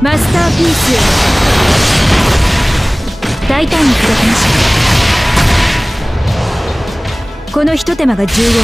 マスターピース大胆に砕きました。このひと手間が重要です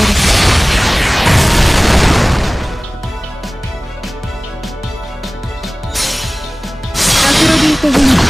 アフロディーテ・ユニット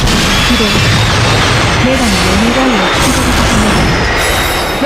起動女神の願いを引き届けため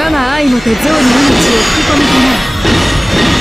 我が愛もて象に命を吹き込むため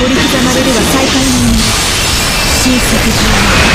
折り刻まれるは再会の夢新作上の。